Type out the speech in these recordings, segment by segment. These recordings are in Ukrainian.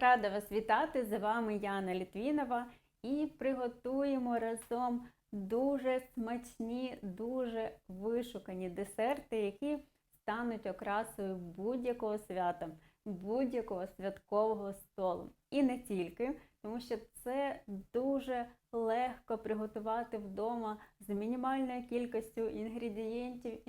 Рада вас вітати! З вами Яна Літвінова і приготуємо разом дуже смачні, дуже вишукані десерти, які стануть окрасою будь-якого свята, будь-якого святкового столу. І не тільки, тому що це дуже легко приготувати вдома з мінімальною кількістю інгредієнтів,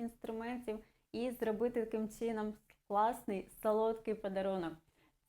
інструментів і зробити таким чином класний солодкий подарунок.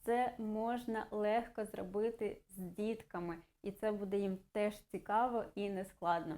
Це можна легко зробити з дітками, і це буде їм теж цікаво і нескладно.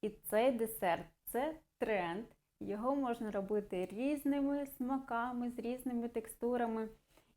І цей десерт це тренд. Його можна робити різними смаками, з різними текстурами.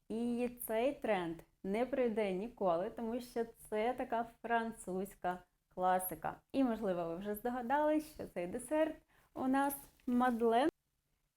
І цей тренд не пройде ніколи, тому що це така французька класика. І, можливо, ви вже здогадались, що цей десерт у нас мадлен.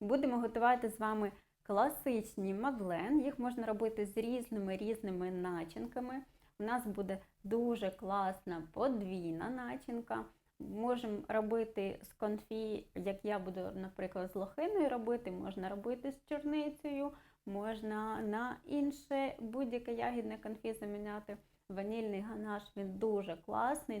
Будемо готувати з вами класичні мадлен. Їх можна робити з різними різними начинками. У нас буде дуже класна подвійна начинка. Можемо робити з конфі, як я буду, наприклад, з лохиною робити, можна робити з чорницею, можна на інше будь-яке ягідне конфі заміняти. Ванільний ганаш він дуже класний,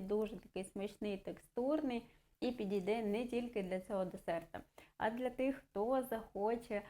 дуже такий смачний, текстурний і підійде не тільки для цього десерта, а для тих, хто захоче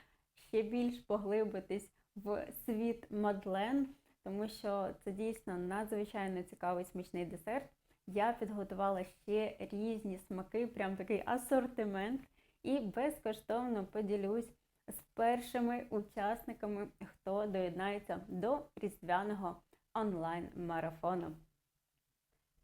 ще більш поглибитись в світ Мадлен, тому що це дійсно надзвичайно цікавий смачний десерт. Я підготувала ще різні смаки, прям такий асортимент, і безкоштовно поділюсь з першими учасниками, хто доєднається до різдвяного онлайн-марафону.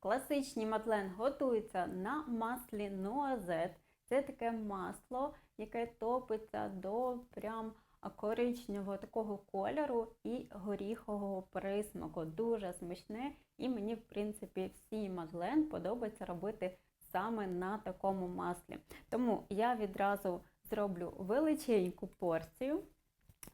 Класичні матлен готуються на маслі нуазет. Це таке масло, яке топиться до прям коричневого такого кольору і горіхового присмаку. Дуже смачне, і мені, в принципі, всі мадлен подобається робити саме на такому маслі. Тому я відразу зроблю величеньку порцію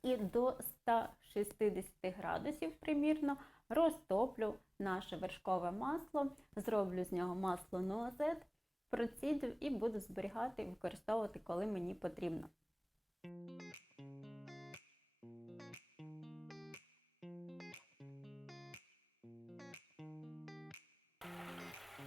і до 160 градусів примірно розтоплю наше вершкове масло, зроблю з нього масло нуазет, процідю і буду зберігати і використовувати, коли мені потрібно.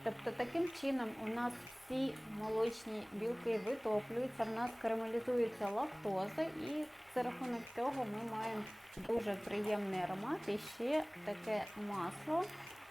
Тобто таким чином у нас всі молочні білки витоплюються, в нас карамелізується лактоза, і за рахунок цього ми маємо дуже приємний аромат і ще таке масло,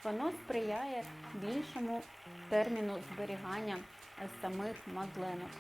воно сприяє більшому терміну зберігання самих мадленок.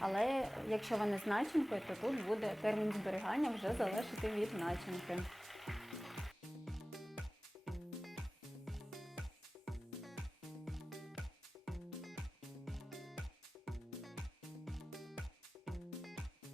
Але якщо вони з начинкою, то тут буде термін зберігання вже залежати від начинки.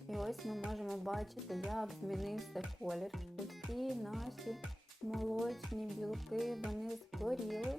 І ось ми можемо бачити, як змінився колір, всі наші молочні білки вони згоріли.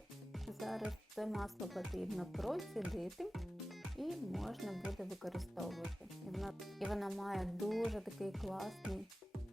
Зараз це масло потрібно процідити і можна буде використовувати. І вона, і вона має дуже такий класний,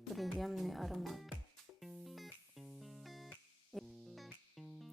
приємний аромат.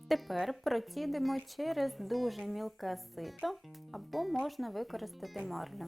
Тепер процідимо через дуже мілке сито або можна використати марлю.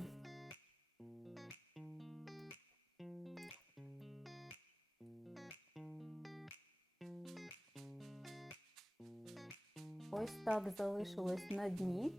Так залишилось на дні.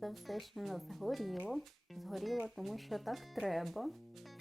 Це все, що в нас згоріло. Згоріло, тому що так треба.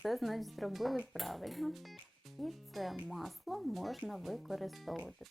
Це, значить, зробили правильно. І це масло можна використовувати.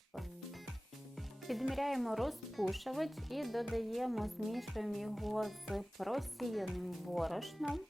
Підміряємо розпушувач і додаємо, змішуємо його з просіяним борошном.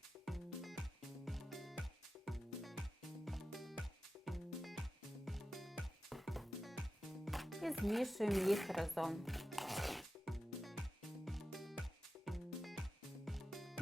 І змішуємо їх разом.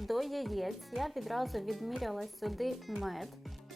До яєць я відразу відміряла сюди мед,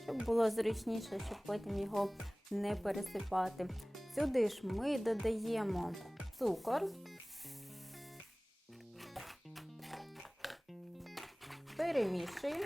щоб було зручніше, щоб потім його не пересипати. Сюди ж ми додаємо цукор, перемішуємо.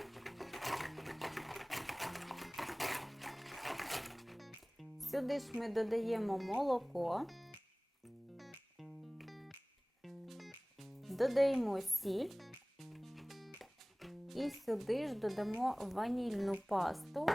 Сюди ж ми додаємо молоко, додаємо сіль і сюди ж додамо ванільну пасту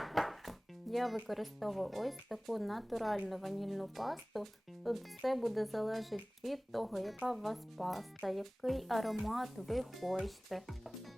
Я використовую ось таку натуральну ванільну пасту. Тут все буде залежати від того, яка у вас паста, який аромат ви хочете.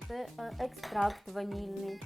Це е, екстракт ванільний,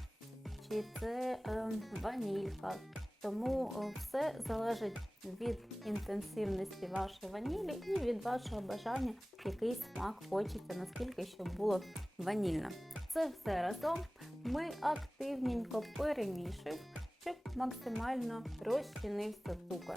чи це е, ванілька. Тому е, все залежить від інтенсивності вашої ванілі і від вашого бажання, який смак хочеться, наскільки щоб було ванільно. Це все разом ми активненько перемішуємо, щоб максимально розчинився цукор.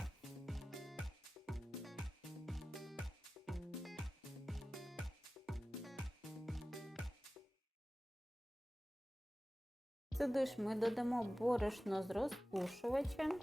Сюди ж ми додамо борошно з розпушувачем.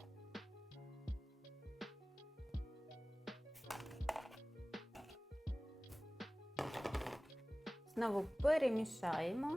Знову перемішаємо.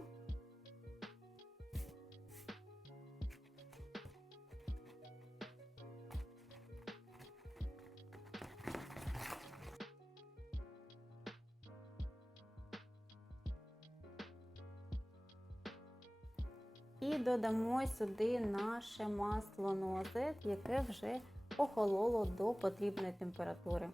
І додамо сюди наше масло нозет, яке вже охололо до потрібної температури.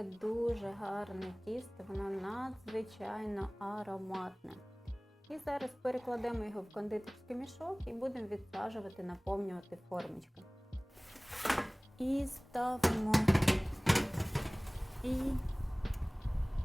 Таке дуже гарне тісто, воно надзвичайно ароматне. І зараз перекладемо його в кондитерський мішок і будемо відсаджувати, наповнювати формочки. І ставимо і,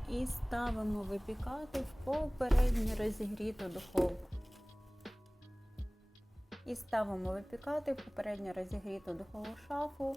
і ставимо випікати в попередньо розігріту духовку. І ставимо випікати в попередньо розігріту духову шафу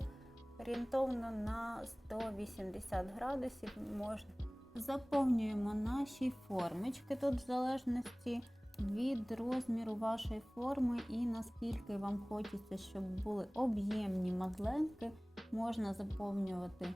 орієнтовно на 180 градусів можна. Заповнюємо наші формочки тут в залежності від розміру вашої форми і наскільки вам хочеться, щоб були об'ємні мадленки, можна заповнювати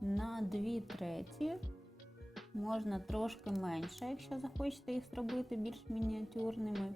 на 2 треті, можна трошки менше, якщо захочете їх зробити більш мініатюрними.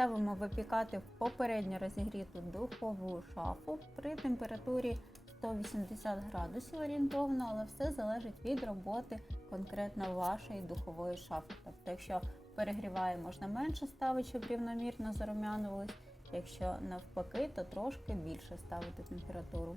Ставимо випікати в попередньо розігріту духову шафу при температурі 180 градусів орієнтовно, але все залежить від роботи конкретно вашої духової шафи. Тобто, якщо перегріває, можна менше ставити, щоб рівномірно зарум'янувались. Якщо навпаки, то трошки більше ставити температуру.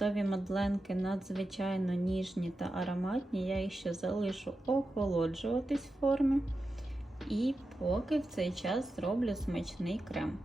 Готові мадленки надзвичайно ніжні та ароматні. Я їх ще залишу охолоджуватись в формі. І поки в цей час зроблю смачний крем.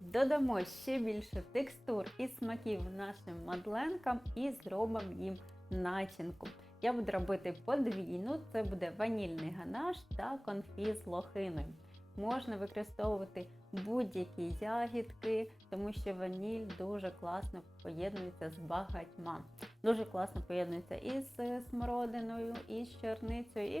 Додамо ще більше текстур і смаків нашим мадленкам і зробимо їм начинку. Я буду робити подвійну, це буде ванільний ганаш та конфі з лохиною. Можна використовувати будь-які ягідки, тому що ваніль дуже класно поєднується з багатьма. Дуже класно поєднується і з смородиною, і з чорницею, і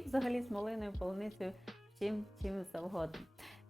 взагалі з малиною, полуницею, чим, чим завгодно.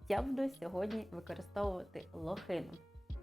Я буду сьогодні використовувати лохину.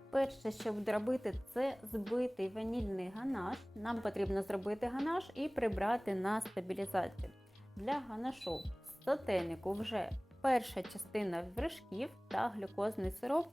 Перше, що буду робити, це збитий ванільний ганаш. Нам потрібно зробити ганаш і прибрати на стабілізацію. Для ганашу з сотейнику вже перша частина вершків та глюкозний сироп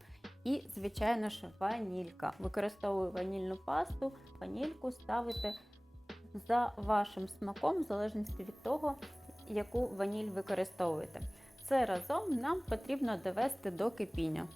і, звичайно ж, ванілька. Використовую ванільну пасту, ванільку ставите за вашим смаком, в залежності від того, яку ваніль використовуєте. Це разом нам потрібно довести до кипіння.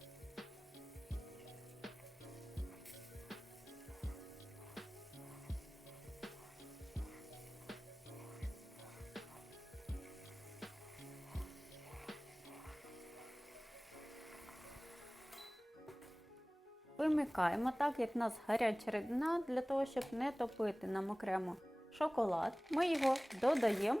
Вимикаємо так, як в нас гаряча рідина, для того, щоб не топити нам окремо шоколад. Ми його додаємо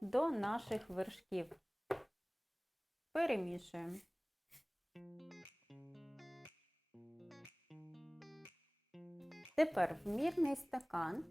до наших вершків. Перемішуємо. Тепер в мірний стакан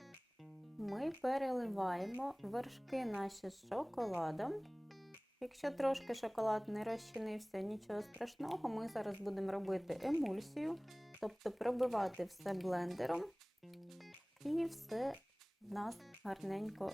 ми переливаємо вершки наші з шоколадом. Якщо трошки шоколад не розчинився, нічого страшного, ми зараз будемо робити емульсію, тобто пробивати все блендером, і все в нас гарненько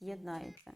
з'єднається.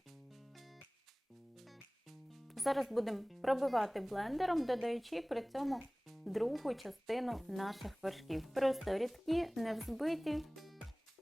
Зараз будемо пробивати блендером, додаючи при цьому другу частину наших вершків. Просто рідкі, не взбиті.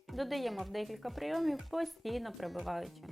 Додаємо в декілька прийомів, постійно пробиваючи.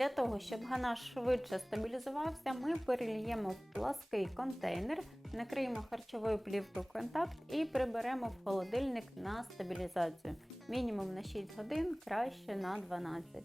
Для того, щоб ганаш швидше стабілізувався, ми перельємо в плаский контейнер, накриємо харчовою плівкою контакт і приберемо в холодильник на стабілізацію. Мінімум на 6 годин, краще на 12.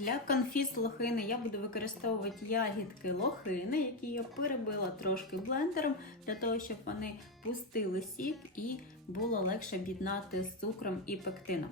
Для конфіс лохини я буду використовувати ягідки лохини, які я перебила трошки блендером, для того, щоб вони пустили сік і було легше об'єднати з цукром і пектином.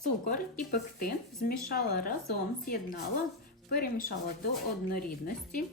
Цукор і пектин змішала разом, з'єднала, перемішала до однорідності,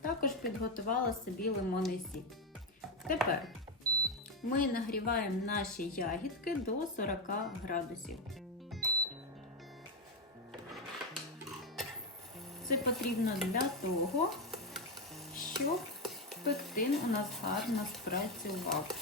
також підготувала собі лимонний сік. Тепер ми нагріваємо наші ягідки до 40 градусів. Це потрібно для того, щоб пектин у нас гарно спрацював.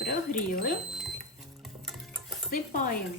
Прогріли, всипаємо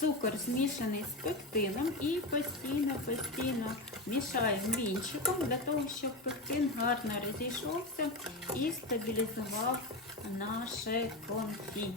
цукор змішаний з пектином і постійно-постійно мішаємо вінчиком для того, щоб пектин гарно розійшовся і стабілізував наше конфі.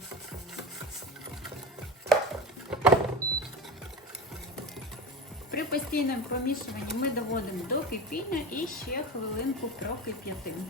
При постійному помішуванні ми доводимо до кипіння і ще хвилинку прокип'ятимо.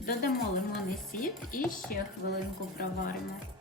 Додамо лимонний сік і ще хвилинку проваримо.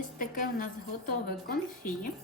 Ось таке у нас готове конфі.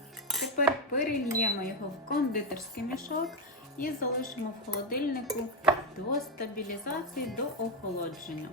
Тепер перельємо його в кондитерський мішок і залишимо в холодильнику до стабілізації, до охолодження.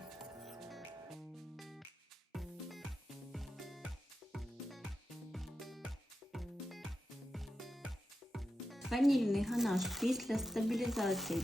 Ванільний ганаш після стабілізації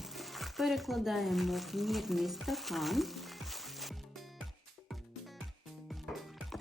перекладаємо в мірний стакан.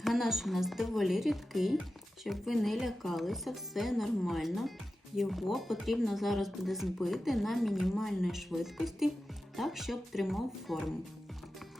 Ганаш у нас доволі рідкий, щоб ви не лякалися, все нормально. Його потрібно зараз буде збити на мінімальній швидкості, так, щоб тримав форму.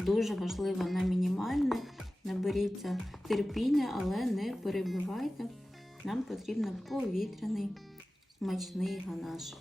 Дуже важливо на мінімальне, наберіться терпіння, але не перебивайте. Нам потрібно повітряний смачний ганаш.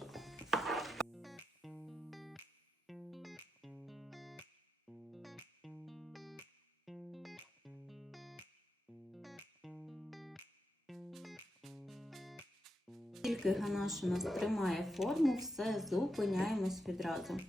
Тільки ганаш у нас тримає форму, все зупиняємось відразу.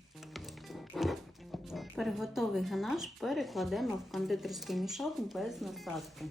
Переготовий ганаш перекладемо в кондитерський мішок без насадки.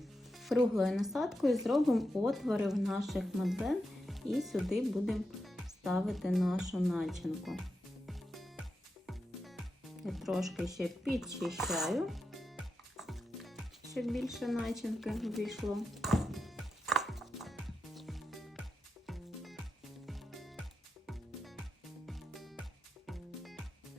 Круглою насадкою зробимо отвори в наших мадлен і сюди будемо ставити нашу начинку. Я трошки ще підчищаю, щоб більше начинки вийшло.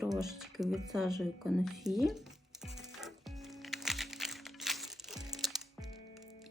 Трошечки відсаджую конфі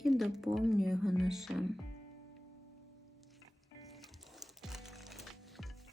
і доповнюю ганашем.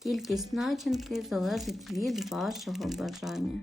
Кількість начинки залежить від вашого бажання.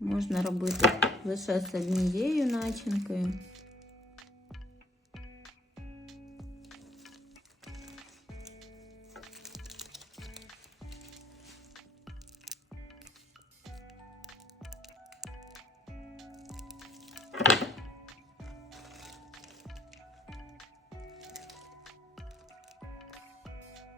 Можна робити лише з однією начинкою.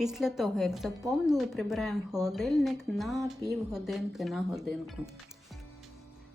Після того, як заповнили, прибираємо холодильник на півгодинки на годинку.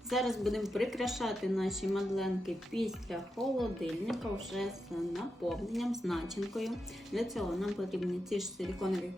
Зараз будемо прикрашати наші мадленки після холодильника вже з наповненням, з начинкою. Для цього нам потрібні ці ж силіконові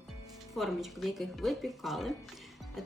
формочки, в яких випікали.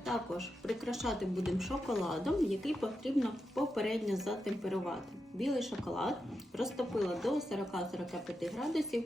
Також прикрашати будемо шоколадом, який потрібно попередньо затемперувати. Білий шоколад розтопила до 40-45 градусів.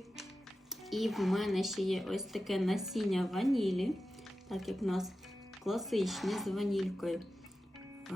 І в мене ще є ось таке насіння ванілі, так як в нас класичні з ванількою е,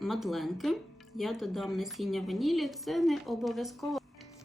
мадленки. Я додам насіння ванілі, це не обов'язково.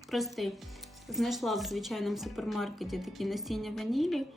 Просто знайшла в звичайному супермаркеті такі насіння ванілі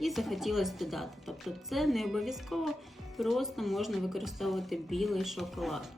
і захотілося додати. Тобто це не обов'язково, просто можна використовувати білий шоколад.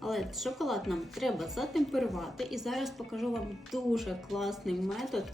Але шоколад нам треба затемперувати, і зараз покажу вам дуже класний метод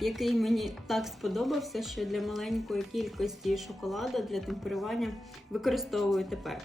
який мені так сподобався, що для маленької кількості шоколаду для темперування використовую тепер.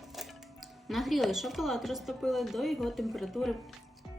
Нагріли шоколад, розтопили до його температури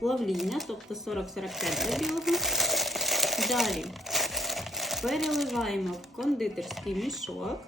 плавління, тобто 40-45 для білого. Далі переливаємо в кондитерський мішок.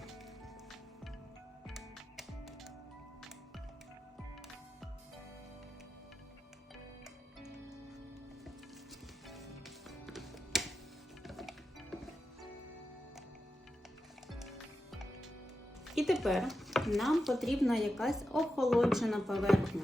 Тепер нам потрібна якась охолоджена поверхня.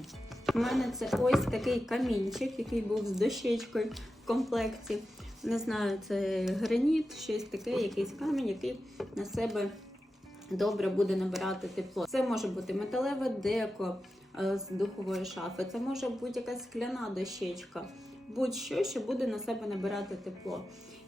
У мене це ось такий камінчик, який був з дощечкою в комплекті. Не знаю, це граніт, щось таке, якийсь камінь, який на себе добре буде набирати тепло. Це може бути металеве деко е, з духової шафи, це може бути якась скляна дощечка, будь-що, що буде на себе набирати тепло.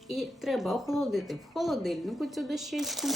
І треба охолодити в холодильнику цю дощечку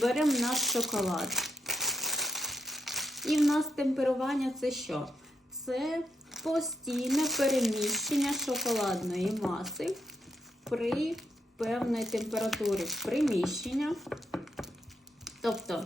беремо наш шоколад. І в нас темперування це що? Це постійне переміщення шоколадної маси при певної температурі приміщення. Тобто,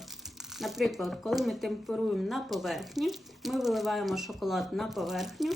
наприклад, коли ми темперуємо на поверхні, ми виливаємо шоколад на поверхню.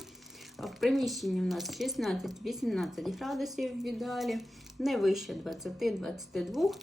В приміщенні у нас 16-18 градусів в ідеалі, не вище 20-22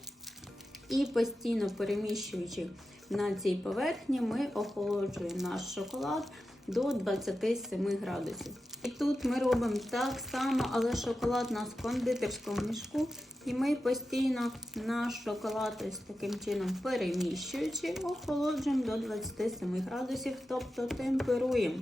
і постійно переміщуючи на цій поверхні, ми охолоджуємо наш шоколад до 27 градусів. І тут ми робимо так само, але шоколад у нас в кондитерському мішку. І ми постійно наш шоколад ось таким чином переміщуючи, охолоджуємо до 27 градусів, тобто темперуємо.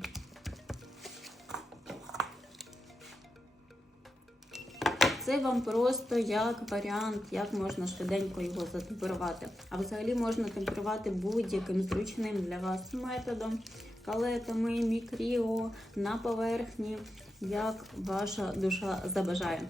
Це вам просто як варіант, як можна швиденько його затемперувати. А взагалі можна темперувати будь-яким зручним для вас методом, калетами, мікріо, на поверхні, як ваша душа забажає.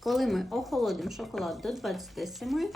Коли ми охолодимо шоколад до 27,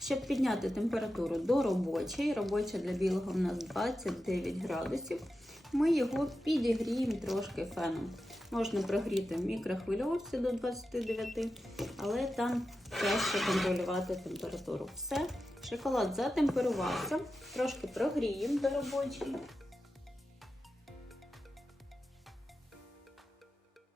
щоб підняти температуру до робочої, робоча для білого в нас 29 градусів, ми його підігріємо трошки феном. Можна прогріти в мікрохвильовці до 29, але там краще контролювати температуру. Все, шоколад затемперувався, трошки прогріємо до робочої.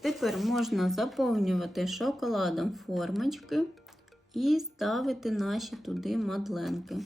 Тепер можна заповнювати шоколадом формочки і ставити наші туди мадленки.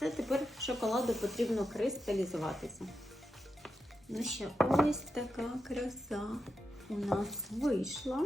Все, тепер шоколаду потрібно кристалізуватися. Ну що, ось така краса у нас вийшла.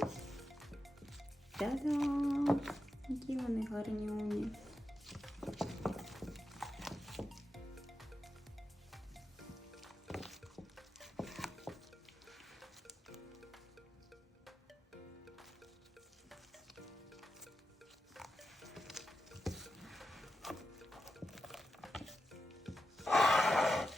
Та-дам! Які вони гарнюні.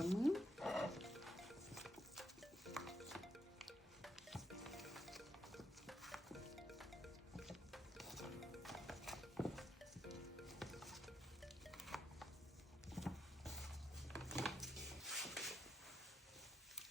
Форми.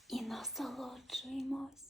І насолоджуємось.